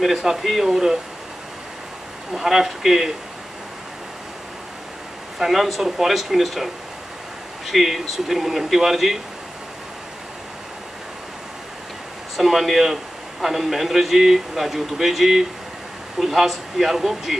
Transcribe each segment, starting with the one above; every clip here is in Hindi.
मेरे साथी और महाराष्ट्र के फाइनेंस और फॉरेस्ट मिनिस्टर श्री सुधीर मुनगंटीवार जी सम्मान्य आनंद महेंद्र जी, राजू दुबे जी उल्लास यारगोप जी,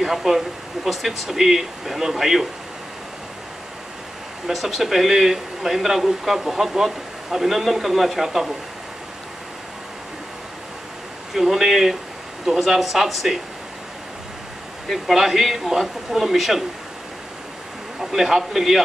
यहाँ पर उपस्थित सभी बहनों और भाइयों। मैं सबसे पहले महिंद्रा ग्रुप का बहुत बहुत अभिनंदन करना चाहता हूँ। कि उन्होंने 2007 से एक बड़ा ही महत्वपूर्ण मिशन अपने हाथ में लिया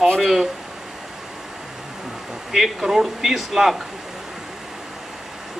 और एक करोड़ तीस लाख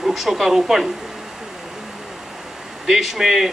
वृक्षों का रोपण देश में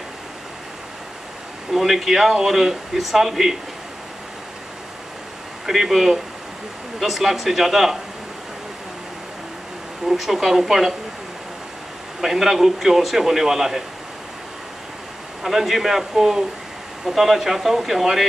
उन्होंने किया और इस साल भी करीब 10 लाख से ज़्यादा वृक्षों का रोपण महिंद्रा ग्रुप की ओर से होने वाला है। आनंद जी, मैं आपको बताना चाहता हूँ कि हमारे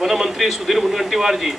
वन मंत्री सुधीर मुनगंटीवार जी,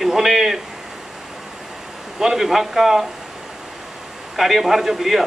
इन्होंने वन विभाग का कार्यभार जब लिया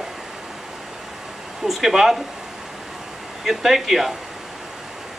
तो उसके बाद ये तय किया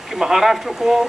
कि महाराष्ट्र को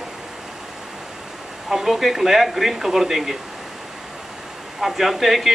हम लोग एक नया ग्रीन कवर देंगे। आप जानते हैं कि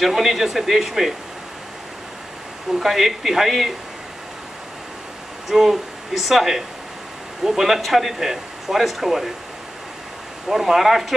जर्मनी जैसे देश में उनका एक तिहाई जो हिस्सा है, वो वनाच्छादित है फॉरेस्ट कवर है। और महाराष्ट्र,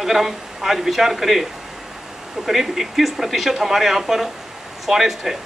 अगर हम आज विचार करें तो करीब 21 प्रतिशत हमारे यहाँ पर फॉरेस्ट है।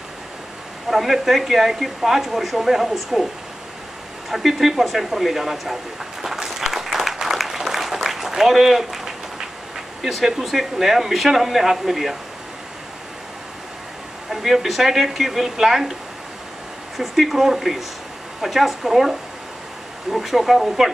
और हमने तय किया है कि पाँच वर्षों में हम उसको 33 परसेंट पर ले जाना चाहते हैं। और इस हेतु से एक नया मिशन हमने हाथ में लिया? एंड वी हैव डिसाइडेड कि will plant 50 crore trees 50 crore वृक्षों का रोपण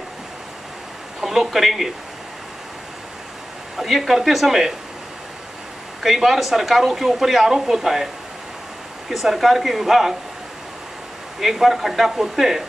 हम लोग करेंगे। और ये करते समय कई बार सरकारों के ऊपर ये आरोप होता है कि सरकार के विभाग एक बार खड्डा खोदते हैं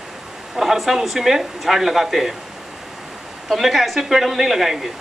और हर साल उसी में झाड़ लगाते हैं। तो हमने कहा ऐसे पेड़ हम नहीं लगाएँगे।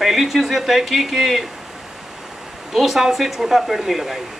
पहली चीज़ ये तय की कि दो साल से छोटा पेड़ नहीं लगाएँगे।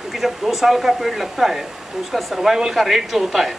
क्योंकि जब दो साल का पेड़ लगता है तो उसका सर्वाइवल का रेट जो होता है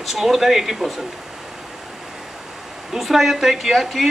it's more than eighty percent दूसरा यह तय किया कि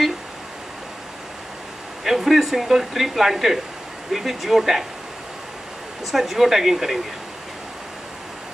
every single tree planted will be geo tag इसका जियो टैगिंग करेंगे।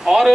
और,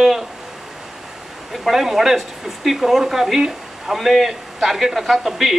एक बड़ा ही मॉडेस्ट 50 करोड़ का भी हमने टारगेट रखा तब भी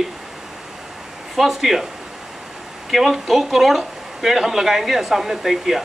फ़र्स्ट ईयर, केवल दो करोड़ पेड़ हम लगाएँगे, ऐसा हमने तय किया।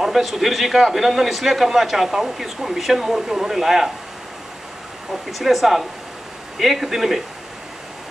और मैं सुधीर जी का अभिनंदन इसलिए करना चाहता हूँ कि इसको मिशन मोड पे उन्होंने लाया। और पिछले साल, एक दिन में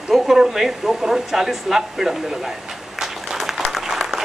दो करोड़ नहीं, दो करोड़ चालीस लाख पेड़ हमने लगाए।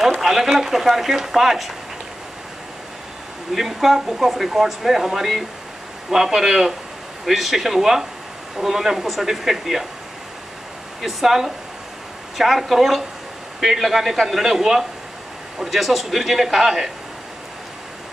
और अलग अलग प्रकार के पाँच लिम्का बुक ऑफ़ रिकॉर्ड्स में हमारी वहाँ पर रजिस्ट्रेशन हुआ और उन्होंने हमको सर्टिफिकेट दिया। इस साल, चार करोड़ पेड़ लगाने का निर्णय हुआ। और जैसा सुधीर जी ने कहा है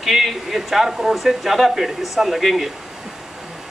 कि ये चार करोड़ से ज़्यादा पेड़ इस साल लगेंगे।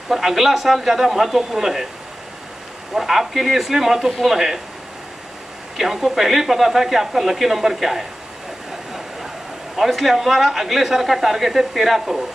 पर अगला साल ज़्यादा महत्वपूर्ण है। और आपके लिए इसलिए महत्वपूर्ण है कि हमको पहले ही पता था कि आपका लकी नंबर क्या है। और इसलिए हमारा अगले साल का टारगेट है तेरह करोड़।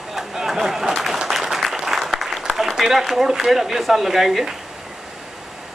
हम तेरह करोड़ पेड़ अगले साल लगाएँगे।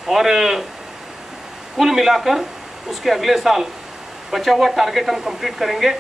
और कुल मिलाकर उसके अगले साल बचा हुआ टारगेट हम कंप्लीट करेंगे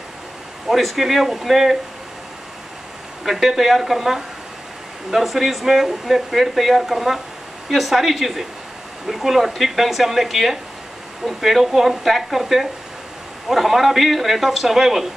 और इसके लिए उतने गड्ढे तैयार करना नर्सरीज में उतने पेड़ तैयार करना, ये सारी चीज़ें बिल्कुल ठीक ढंग से हमने की है। उन पेड़ों को हम ट्रैक करते हैं और हमारा भी रेट ऑफ़ सर्वाइवल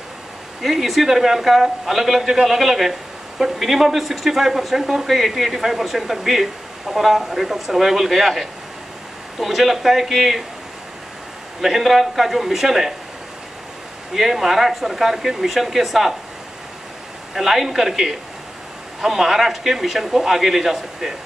ये इसी दरमियान का अलग अलग जगह अलग अलग है बट मिनिमम भी 65 परसेंट और कई 80-85 परसेंट तक भी हमारा रेट ऑफ़ सर्वाइवल गया है। तो मुझे लगता है कि महिंद्रा का जो मिशन है, ये महाराष्ट्र सरकार के मिशन के साथ अलाइन करके हम महाराष्ट्र के मिशन को आगे ले जा सकते हैं।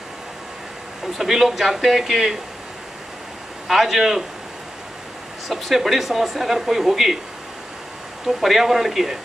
हम सभी लोग जानते हैं कि आज सबसे बड़ी समस्या अगर कोई होगी तो पर्यावरण की है।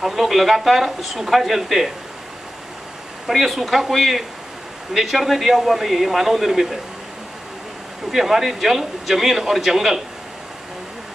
हम लोग लगातार सूखा झेलते हैं, पर ये सूखा कोई नेचर ने दिया हुआ नहीं है, ये मानव निर्मित है। क्योंकि हमारी जल, ज़मीन और जंगल,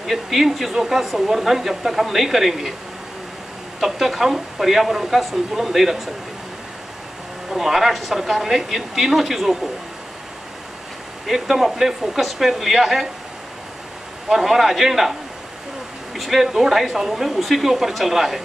ये तीन चीज़ों का संवर्धन जब तक हम नहीं करेंगे, तब तक हम पर्यावरण का संतुलन नहीं रख सकते। और महाराष्ट्र सरकार ने इन तीनों चीज़ों को एकदम अपने फोकस पर लिया है और हमारा एजेंडा पिछले दो ढाई सालों में उसी के ऊपर चल रहा है।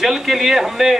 जल के लिए हमने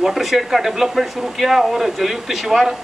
वाटरशेड का डेवलपमेंट शुरू किया और जलयुक्त शिवार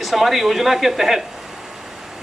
इस हमारी योजना के तहत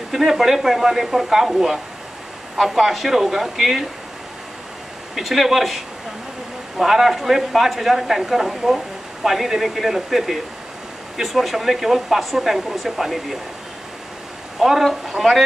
इतने बड़े पैमाने पर काम हुआ, आपको आश्चर्य होगा कि पिछले वर्ष महाराष्ट्र में 5000 टैंकर हमको पानी देने के लिए लगते थे। इस वर्ष हमने केवल 500 टैंकरों से पानी दिया है। और हमारे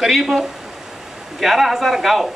करीब 11000 गाँव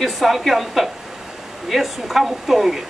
इस साल के अंत तक ये सूखा मुक्त होंगे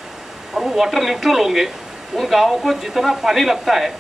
और वो वाटर न्यूट्रल होंगे। उन गाँवों को जितना पानी लगता है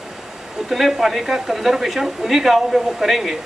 उतने पानी का कंजर्वेशन उन्हीं गाँवों में वो करेंगे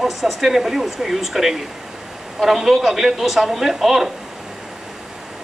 और सस्टेनेबली उसको यूज़ करेंगे। और हम लोग अगले दो सालों में और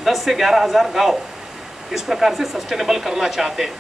10 से ग्यारह हज़ार गाँव इस प्रकार से सस्टेनेबल करना चाहते हैं।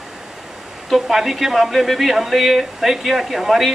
तो पानी के मामले में भी हमने ये तय किया कि हमारी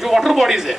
जो वाटर बॉडीज़ है,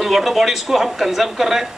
उन वाटर बॉडीज़ को हम कंजर्व कर रहे हैं।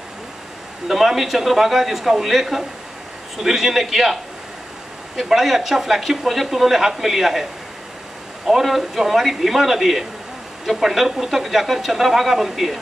नमामि चंद्रभागा जिसका उल्लेख सुधीर जी ने किया, एक बड़ा ही अच्छा फ्लैगशिप प्रोजेक्ट उन्होंने हाथ में लिया है। और जो हमारी भीमा नदी है, जो पंडरपुर तक जाकर चंद्रभागा बनती है,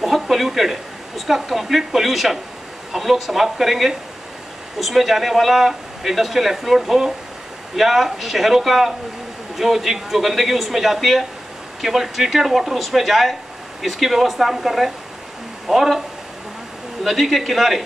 बहुत पोल्यूटेड है। उसका कंप्लीट पोल्यूशन हम लोग समाप्त करेंगे। उसमें जाने वाला इंडस्ट्रियल एफ्लुएंट हो या शहरों का जो जी जो गंदगी उसमें जाती है, केवल ट्रीटेड वाटर उसमें जाए, इसकी व्यवस्था हम कर रहे हैं। और नदी के किनारे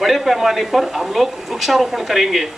बड़े पैमाने पर हम लोग वृक्षारोपण करेंगे।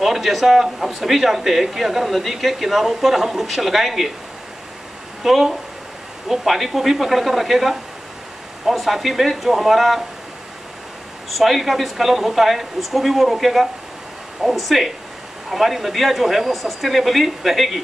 और जैसा हम सभी जानते हैं कि अगर नदी के किनारों पर हम वृक्ष लगाएँगे तो वो पानी को भी पकड़ कर रखेगा और साथ ही में जो हमारा सॉइल का भी स्खलन होता है, उसको भी वो रोकेगा और उससे हमारी नदियाँ जो है वो सस्टेनेबली रहेगी।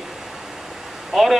और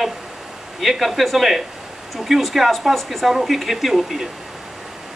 ये करते समय चूँकि उसके आसपास किसानों की खेती होती है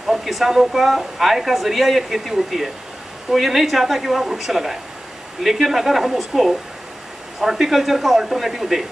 और किसानों का आय का ज़रिया ये खेती होती है तो ये नहीं चाहता कि वहाँ वृक्ष लगाए। लेकिन अगर हम उसको हॉर्टिकल्चर का ऑल्टरनेटिव दें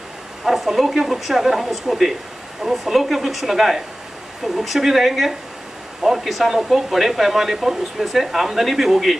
और फलों के वृक्ष अगर हम उसको दें और वो फलों के वृक्ष लगाए तो वृक्ष भी रहेंगे और किसानों को बड़े पैमाने पर उसमें से आमदनी भी होगी।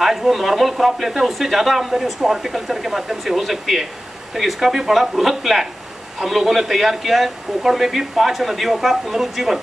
आज वो नॉर्मल क्रॉप लेते हैं, उससे ज़्यादा आमदनी उसको हॉर्टिकल्चर के माध्यम से हो सकती है। तो इसका भी बड़ा बृहद प्लान हम लोगों ने तैयार किया है, कोकण में भी पाँच नदियों का पुनरुज्जीवन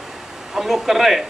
हम लोग कर रहे हैं।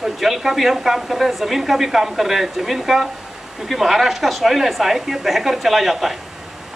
तो जल का भी हम काम कर रहे हैं, ज़मीन का भी काम कर रहे हैं। ज़मीन का क्योंकि महाराष्ट्र का सॉइल ऐसा है कि ये बहकर चला जाता है।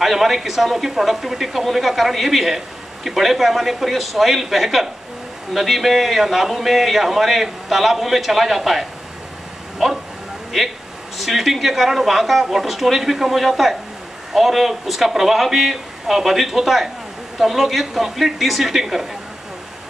आज हमारे किसानों की प्रोडक्टिविटी कम होने का कारण ये भी है कि बड़े पैमाने पर यह सॉइल बहकर नदी में या नालों में या हमारे तालाबों में चला जाता है। और एक सिल्टिंग के कारण वहाँ का वाटर स्टोरेज भी कम हो जाता है और उसका प्रवाह भी बाधित होता है। तो हम लोग एक कंप्लीट डिसिल्टिंग कर हैं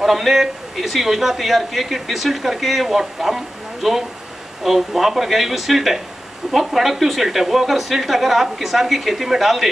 और हमने ऐसी योजना तैयार की है कि डिसिल्ट करके हम जो वहाँ पर गई हुई सिल्ट है वो बहुत प्रोडक्टिव सिल्ट है। वो अगर सिल्ट अगर आप किसान की खेती में डाल दे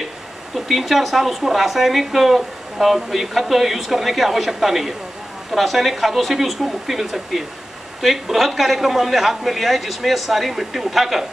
तो तीन चार साल उसको रासायनिक खत यूज़ करने की आवश्यकता नहीं है। तो रासायनिक खादों से भी उसको मुक्ति मिल सकती है। तो एक बृहद कार्यक्रम हमने हाथ में लिया है, जिसमें ये सारी मिट्टी उठाकर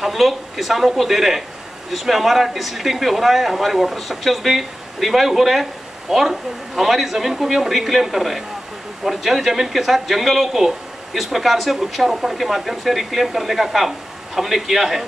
हम लोग किसानों को दे रहे हैं। जिसमें हमारा डिसिल्टिंग भी हो रहा है, हमारे वाटर स्ट्रक्चर्स भी रिवाइव हो रहे हैं, और हमारी ज़मीन को भी हम रिक्लेम कर रहे हैं। और जल ज़मीन के साथ जंगलों को इस प्रकार से वृक्षारोपण के माध्यम से रिक्लेम करने का काम हमने किया है।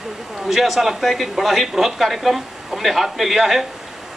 मुझे ऐसा लगता है कि बड़ा ही बृहद कार्यक्रम हमने हाथ में लिया है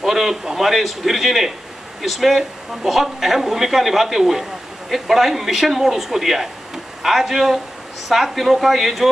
और हमारे सुधीर जी ने इसमें बहुत अहम भूमिका निभाते हुए एक बड़ा ही मिशन मोड उसको दिया है। आज सात दिनों का ये जो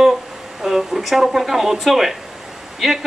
वृक्षारोपण का महोत्सव है, ये एक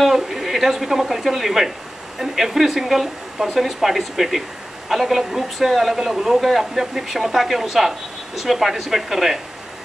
it has become a cultural event and every single person is participating अलग अलग ग्रुप से अलग अलग लोग हैं अपने अपनी क्षमता के अनुसार इसमें पार्टिसिपेट कर रहे हैं।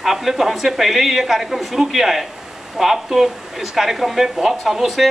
आपने तो हमसे पहले ही ये कार्यक्रम शुरू किया है। आप तो इस कार्यक्रम में बहुत सालों से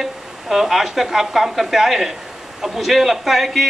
आज तक आप काम करते आए हैं। अब मुझे लगता है कि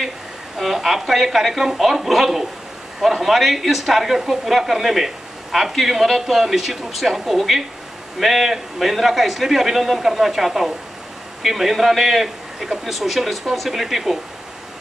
आपका ये कार्यक्रम और बृहद हो और हमारे इस टारगेट को पूरा करने में आपकी भी मदद निश्चित रूप से हमको होगी। मैं महिंद्रा का इसलिए भी अभिनंदन करना चाहता हूँ कि महिंद्रा ने एक अपनी सोशल रिस्पॉन्सिबिलिटी को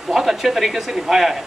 बहुत अच्छे तरीके से निभाया है।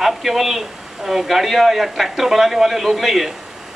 आप केवल गाड़ियाँ या ट्रैक्टर बनाने वाले लोग नहीं है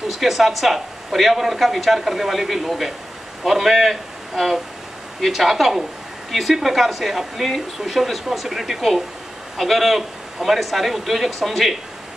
तो उसके साथ साथ पर्यावरण का विचार करने वाले भी लोग हैं। और मैं ये चाहता हूँ कि इसी प्रकार से अपनी सोशल रिस्पॉन्सिबिलिटी को अगर हमारे सारे उद्योजक समझे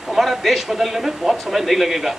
तो हमारा देश बदलने में बहुत समय नहीं लगेगा।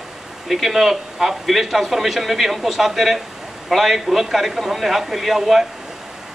लेकिन आप विलेज ट्रांसफॉर्मेशन में भी हमको साथ दे रहे हैं। बड़ा एक बृहद कार्यक्रम हमने हाथ में लिया हुआ है।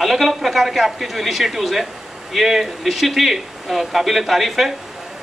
अलग अलग प्रकार के आपके जो इनिशिएटिव्स हैं, ये निश्चित ही काबिल तारीफ़ है।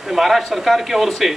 मैं महाराष्ट्र सरकार की ओर से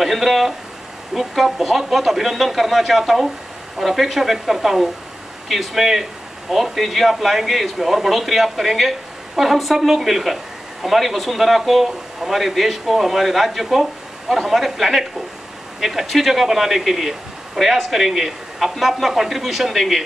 महिंद्रा ग्रुप का बहुत बहुत अभिनंदन करना चाहता हूँ और अपेक्षा व्यक्त करता हूँ कि इसमें और तेज़ी आप लाएँगे, इसमें और बढ़ोतरी आप करेंगे। और हम सब लोग मिलकर, हमारी वसुंधरा को, हमारे देश को, हमारे राज्य को और हमारे प्लानट को एक अच्छी जगह बनाने के लिए प्रयास करेंगे अपना अपना कंट्रीब्यूशन देंगे,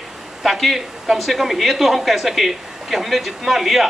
ताकि कम से कम ये तो हम कह सके कि हमने जितना लिया,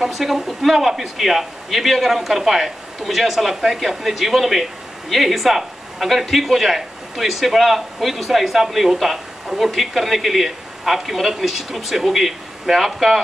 कम से कम उतना वापस किया, ये भी अगर हम कर पाए तो मुझे ऐसा लगता है कि अपने जीवन में ये हिसाब अगर ठीक हो जाए तो इससे बड़ा कोई दूसरा हिसाब नहीं होता। और वो ठीक करने के लिए आपकी मदद निश्चित रूप से होगी। मैं आपका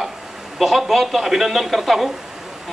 बहुत बहुत अभिनंदन करता हूँ।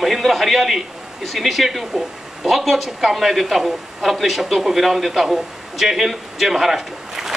महिंद्र हरियाली इस इनिशिएटिव को बहुत बहुत शुभकामनाएँ देता हूँ और अपने शब्दों को विराम देता हूँ। जय हिंद, जय महाराष्ट्र।